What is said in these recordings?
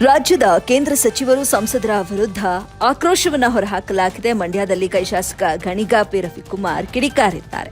ರಾಜ್ಯದ ಕೇಂದ್ರ ಸಚಿವರು ಸಂಸದರ ವಿರುದ್ಧ ಆಕ್ರೋಶವನ್ನು ಹೊರಹಾಕಲಾಗಿದೆ. ಮಂಡ್ಯದಲ್ಲಿ ಕೈ ಶಾಸಕ ಗಣಿಗಾಪಿ ರವಿಕುಮಾರ್ ಕಿಡಿಕಾರಿದ್ದಾರೆ.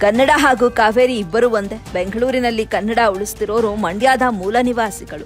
ಕನ್ನಡ ಹಾಗೂ ಕಾವೇರಿ ಇಬ್ಬರು ಒಂದೇ. ಬೆಂಗಳೂರಿನಲ್ಲಿ ಕನ್ನಡ ಉಳಿಸ್ತಿರೋರು ಮಂಡ್ಯದ ಮೂಲ ನಿವಾಸಿಗಳು.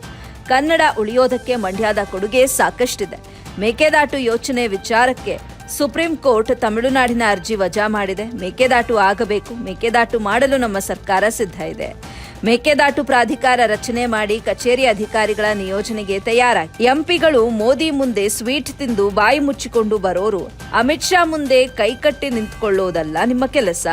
ಕನ್ನಡ ಉಳಿಯೋದಕ್ಕೆ ಮಂಡ್ಯದ ಕೊಡುಗೆ ಸಾಕಷ್ಟಿದೆ. ಮೇಕೆದಾಟು ಯೋಚನೆ ವಿಚಾರಕ್ಕೆ ಸುಪ್ರೀಂ ಕೋರ್ಟ್ ತಮಿಳುನಾಡಿನ ಅರ್ಜಿ ವಜಾ ಮಾಡಿದೆ. ಮೇಕೆದಾಟು ಆಗಬೇಕು. ಮೇಕೆದಾಟು ಮಾಡಲು ನಮ್ಮ ಸರ್ಕಾರ ಸಿದ್ಧ ಇದೆ. ಮೇಕೆದಾಟು ಪ್ರಾಧಿಕಾರ ರಚನೆ ಮಾಡಿ ಕಚೇರಿ ಅಧಿಕಾರಿಗಳ ನಿಯೋಜನೆಗೆ ತಯಾರಾಗಿ. ಎಂಪಿಗಳು ಮೋದಿ ಮುಂದೆ ಸ್ವೀಟ್ ತಿಂದು ಬಾಯಿ ಮುಚ್ಚಿಕೊಂಡು ಬರೋರು. ಅಮಿತ್ ಶಾ ಮುಂದೆ ಕೈಕಟ್ಟಿ ನಿಂತ್ಕೊಳ್ಳೋದಲ್ಲ ನಿಮ್ಮ ಕೆಲಸ.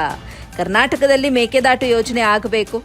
ಕರ್ನಾಟಕದಲ್ಲಿ ಮೇಕೆದಾಟು ಯೋಜನೆ ಆಗಬೇಕು.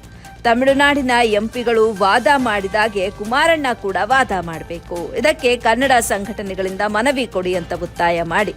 ತಮಿಳುನಾಡಿನ ಎಂಪಿಗಳು ವಾದ ಮಾಡಿದಾಗೆ ಕುಮಾರಣ್ಣ ಕೂಡ ವಾದ ಮಾಡಬೇಕು. ಇದಕ್ಕೆ ಕನ್ನಡ ಸಂಘಟನೆಗಳಿಂದ ಮನವಿ ಕೊಡಿ ಅಂತ ಒತ್ತಾಯ ಮಾಡಿ.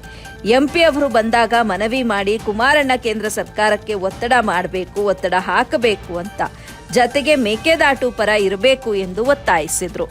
ಎಂಪಿ ಅವರು ಬಂದಾಗ ಮನವಿ ಮಾಡಿ ಕುಮಾರಣ್ಣ ಕೇಂದ್ರ ಸರ್ಕಾರಕ್ಕೆ ಒತ್ತಡ ಮಾಡಬೇಕು, ಒತ್ತಡ ಹಾಕಬೇಕು ಅಂತ. ಜತೆಗೆ ಮೇಕೆದಾಟು ಪರ ಇರಬೇಕು ಎಂದು ಒತ್ತಾಯಿಸಿದರು.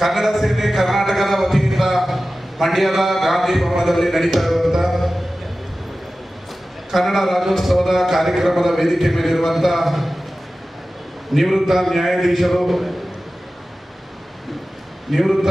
ಕನ್ನಡ ಸೇನೆ ಕರ್ನಾಟಕದ ವತಿಯಿಂದ ಮಂಡ್ಯದ ಗಾಂಧಿ ಭವನದಲ್ಲಿ ನಡೀತಾ ಇರುವಂತಹ ಕನ್ನಡ ರಾಜ್ಯೋತ್ಸವದ ಕಾರ್ಯಕ್ರಮದ ವೇದಿಕೆ ಮೇಲಿರುವಂತ ನಿವೃತ್ತ ನ್ಯಾಯಾಧೀಶರು, ನಿವೃತ್ತ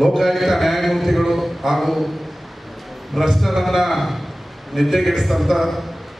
ಲೋಕಾಯುಕ್ತ ನ್ಯಾಯಮೂರ್ತಿಗಳು ಹಾಗೂ ಭ್ರಷ್ಟರನ್ನ ನಿದ್ದೆಗೆಡಿಸಿದಂಥ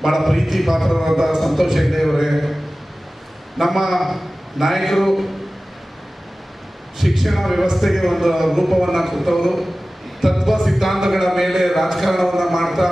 ಬಹಳ ಪ್ರೀತಿ ಪಾತ್ರರಾದ ಸಂತೋಷ್ ಹೆಗ್ಡೆ ಅವರೇ, ನಮ್ಮ ನಾಯಕರು ಶಿಕ್ಷಣ ವ್ಯವಸ್ಥೆಗೆ ಒಂದು ರೂಪವನ್ನು ಕೊಟ್ಟವರು. ತತ್ವ ಸಿದ್ಧಾಂತಗಳ ಮೇಲೆ ರಾಜಕಾರಣವನ್ನು ಮಾಡ್ತಾ,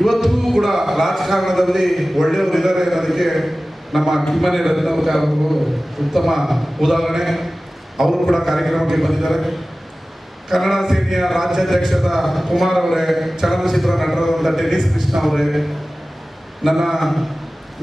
ಇವತ್ತೂ ಕೂಡ ರಾಜಕಾರಣದಲ್ಲಿ ಒಳ್ಳೆಯವರಿದ್ದಾರೆ ಅನ್ನೋದಕ್ಕೆ ನಮ್ಮ ಕಿಮ್ಮನೆ ರತ್ನಾವತಿ ಅವರು ಉತ್ತಮ ಉದಾಹರಣೆ. ಅವರು ಕೂಡ ಕಾರ್ಯಕ್ರಮಕ್ಕೆ ಬಂದಿದ್ದಾರೆ. ಕನ್ನಡ ಸೇನೆಯ ರಾಜ್ಯಾಧ್ಯಕ್ಷದ ಕುಮಾರ್ ಅವರೇ, ಚಲನಚಿತ್ರ ನಟರಾದಂಥ ಟೆನಿಸ್ ಕೃಷ್ಣ ಅವರೇ, ನನ್ನ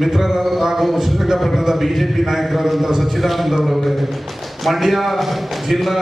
ಮಿತ್ರರ ಹಾಗೂ ಶ್ರೀರಂಗಪಟ್ಟಣದ ಪಿ ನಾಯಕರಾದಂಥ ಸಚ್ಚಿದಾನಂದ ಅವರವರೇ ಮಂಡ್ಯ ಜಿಲ್ಲಾ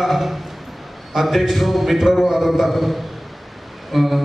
ಅಧ್ಯಕ್ಷರು, ಮಿತ್ರರು ಆದಂಥ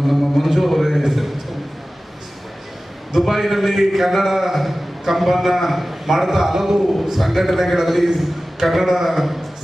ನಮ್ಮ ಮಂಜು ಅವರೇ ದುಬೈನಲ್ಲಿ ಕನ್ನಡ ಕಂಬನ್ನ ಮಾಡಿದ ಹಲವು ಸಂಘಟನೆಗಳಲ್ಲಿ ಕನ್ನಡ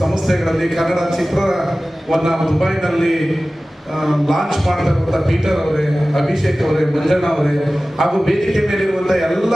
ಸಂಸ್ಥೆಗಳಲ್ಲಿ ಕನ್ನಡ ಚಿತ್ರವನ್ನ ದುಬೈನಲ್ಲಿ ಲಾಂಚ್ ಮಾಡ್ತಾ ಪೀಟರ್ ಅವರೇ, ಅಭಿಷೇಕ್ ಅವರೇ, ಮಂಜಣ್ಣ ಅವರೇ, ಹಾಗೂ ವೇದಿಕೆ ಮೇಲಿರುವಂತ ಎಲ್ಲ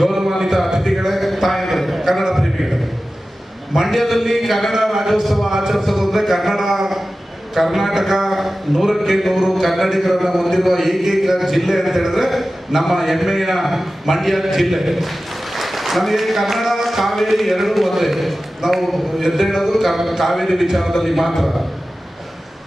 ಗೌರವಾನ್ವಿತ ಅತಿಥಿಗಳೇ ತಾಯಿಗಳು, ಕನ್ನಡ ಪ್ರೇಮಿಗಳು. ಮಂಡ್ಯದಲ್ಲಿ ಕನ್ನಡ ರಾಜ್ಯೋತ್ಸವ ಆಚರಿಸೋದು ಅಂದ್ರೆ ಕನ್ನಡ, ಕರ್ನಾಟಕ ನೂರಕ್ಕೆ ನೂರು ಕನ್ನಡಿಗರನ್ನ ಹೊಂದಿರುವ ಏಕೈಕ ಜಿಲ್ಲೆ ಅಂತ ಹೇಳಿದ್ರೆ ನಮ್ಮ ಹೆಮ್ಮೆಯ ಮಂಡ್ಯ ಜಿಲ್ಲೆ. ನಮಗೆ ಕನ್ನಡ, ಕಾವೇರಿ ಎರಡೂ ಒಂದೇ. ನಾವು ಎದ್ದೇಳೋದು ಕಾವೇರಿ ವಿಚಾರದಲ್ಲಿ ಮಾತ್ರ.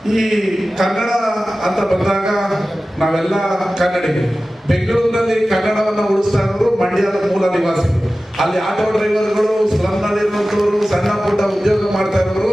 ಈ ಕನ್ನಡ ಅಂತ ಬಂದಾಗ ನಾವೆಲ್ಲ ಕನ್ನಡಿಗರು ಬೆಂಗಳೂರಿನಲ್ಲಿ ಕನ್ನಡವನ್ನು ಉಳಿಸ್ತಾ ಇರೋರು ಮಂಡ್ಯದ ಮೂಲ ನಿವಾಸಿಗಳು. ಅಲ್ಲಿ ಆಟೋ ಡ್ರೈವರ್ಗಳು ಸ್ಲಮ್ನಲ್ಲಿರುವಂಥವ್ರು ಸಣ್ಣ ಪುಟ್ಟ ಉದ್ಯೋಗ ಮಾಡ್ತಾ ಇರೋರು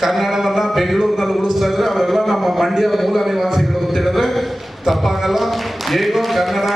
ಕನ್ನಡವನ್ನು ಬೆಂಗಳೂರಿನಲ್ಲಿ ಉಳಿಸ್ತಾ ಇದ್ರೆ ಅವೆಲ್ಲ ನಮ್ಮ ಮಂಡ್ಯದ ಮೂಲ ನಿವಾಸಿಗಳು ಅಂತ ಹೇಳಿದ್ರೆ ತಪ್ಪಾಗಲ್ಲ. ಹೇಗೋ ಕನ್ನಡ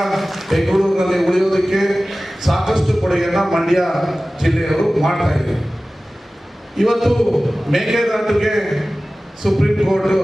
ಬೆಂಗಳೂರಿನಲ್ಲಿ ಉಳಿಯೋದಕ್ಕೆ ಕೊಡುಗೆಯನ್ನ ಮಂಡ್ಯ ಜಿಲ್ಲೆಯವರು ಮಾಡ್ತಾ ಇದೆ ಇವತ್ತು ಮೇಕೆದಾಟುಗೆ ಸುಪ್ರೀಂ ಕೋರ್ಟ್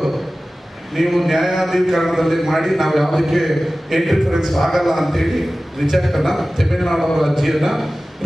ನೀವು ನ್ಯಾಯಾಧೀಕರಣದಲ್ಲಿ ಮಾಡಿ ನಾವು ಯಾವುದಕ್ಕೆ ಇಂಟರ್ಫರೆನ್ಸ್ ಆಗಲ್ಲ ಅಂತೇಳಿ ರಿಜೆಕ್ಟ್ ಅನ್ನ ತಮಿಳುನಾಡು ಅವರ ಅರ್ಜಿಯನ್ನ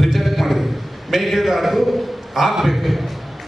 ರಿಜೆಕ್ಟ್ ಮಾಡಿದೆ ಮೇಕೆದಾಟು ಆಗ್ಬೇಕು.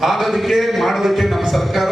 ಆಗೋದಕ್ಕೆ ಮಾಡೋದಕ್ಕೆ ನಮ್ಮ ಸರ್ಕಾರ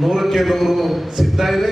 ನೂರಕ್ಕೆ ನೂರು ಸಿದ್ಧ ಇದೆ.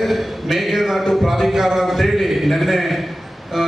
ಮೇಕೆದಾಟು ಪ್ರಾಧಿಕಾರ ಅಂತೇಳಿ ನಿನ್ನೆ ಆ,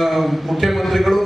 ಮುಖ್ಯಮಂತ್ರಿಗಳು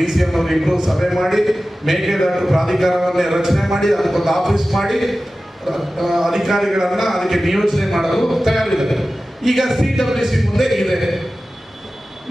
ಡಿ ಸಿ ಎಂ ಸಭೆ ಮಾಡಿ, ಮೇಕೆದಾಟು ಪ್ರಾಧಿಕಾರವನ್ನೇ ರಚನೆ ಮಾಡಿ, ಅದಕ್ಕೊಂದು ಆಫೀಸ್ ಮಾಡಿ ಅಧಿಕಾರಿಗಳನ್ನ ಅದಕ್ಕೆ ನಿಯೋಜನೆ ಮಾಡಲು ತಯಾರಿದ್ದಾರೆ. ಈಗ ಸಿ ಡಬ್ಲ್ಯೂ ಸಿ ಮುಂದೆ ಇದೆ.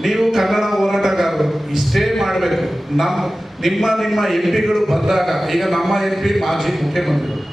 ನೀವು ಕನ್ನಡ ಹೋರಾಟಗಾರರು, ಇಷ್ಟೇ ಮಾಡಬೇಕು. ನಮ್ಮ ನಿಮ್ಮ ನಿಮ್ಮ ಎಂ ಪಿಗಳು ಬಂದಾಗ, ಈಗ ನಮ್ಮ ಎಂ ಪಿ ಮಾಜಿ ಮುಖ್ಯಮಂತ್ರಿಗಳು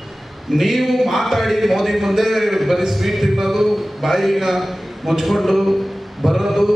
ನೀವು ಮಾತಾಡಿ ಮೋದಿ ಮುಂದೆ ಬರೀ ಸ್ವೀಟ್ ತಿನ್ನೋದು, ಬಾಯಿನ ಮುಚ್ಕೊಂಡು ಬರೋದು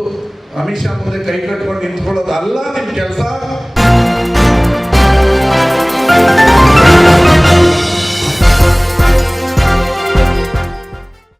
ಅಮಿತ್ ಶಾ ಮುಂದೆ ಕೈ ಕಟ್ಕೊಂಡು ನಿಂತ್ಕೊಳ್ಳೋದು ಅಲ್ಲ ನಿಮ್ಮ ಕೆಲಸ?